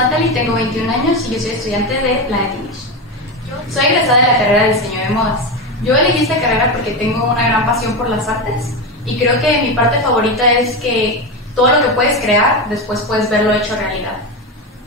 Natalie, tengo 21 años y yo soy estudiante de Planet English. Soy egresada de la carrera de diseño de modas. Yo elegí esta carrera porque tengo una gran pasión por las artes y creo que mi parte favorita es que todo lo que puedes crear, después puedes verlo hecho realidad.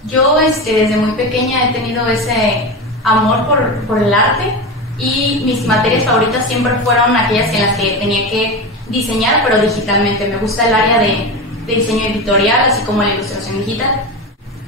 Yo este, desde muy pequeña he tenido ese amor por, por el arte y mis materias favoritas siempre fueron aquellas en las que tenía que diseñar, pero digitalmente. Me gusta el área de, de diseño editorial, así como la ilustración digital.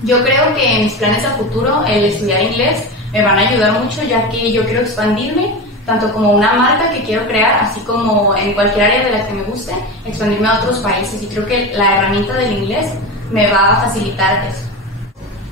Yo creo que en mis planes a futuro el estudiar inglés me van a ayudar mucho ya que yo quiero expandirme tanto como una marca que quiero crear, así como en cualquier área de la que me guste, expandirme a otros países y creo que la herramienta del inglés me va a facilitar eso.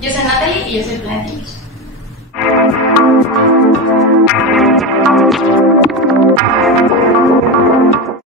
Yo soy Natalie y yo soy Planet.